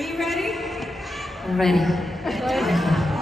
Are you ready? Ready.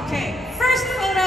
Okay. First photo.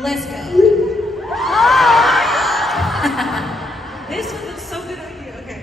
Let's go. this one looks so good on you. Okay.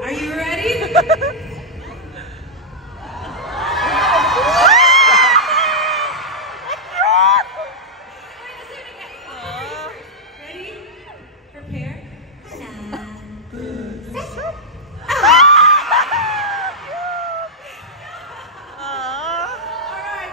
Are you ready? Ready? Prepare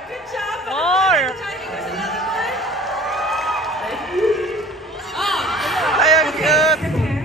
good job. More. Timing, there's another one. Oh, Ayan, good. prepare.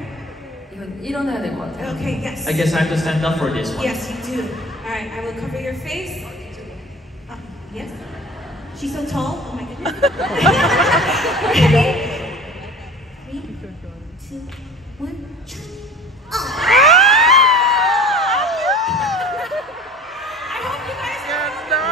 이건 일어나야 될 것 같아요. Okay, yes. I guess I have to stand up for this one. Yes, you do. Alright, I will cover your face. Uh, yes. She's so tall. Oh my goodness. Ready? Three, two, one. I hope you guys Ganda.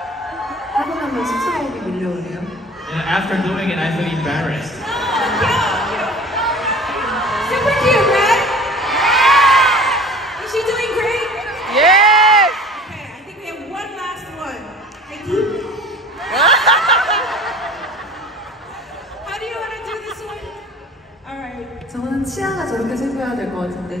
저는 치아가 저렇게 생겨야 될 것 같은데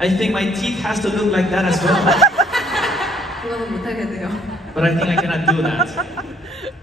I think my teeth has to look like that as well. 그거는 못하겠네요. But I think I cannot do that.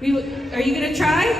We, w- are you gonna try?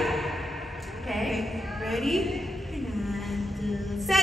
Okay. Ready? 하나, 둘, 셋.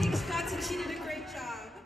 Team Scott's and she did a great job.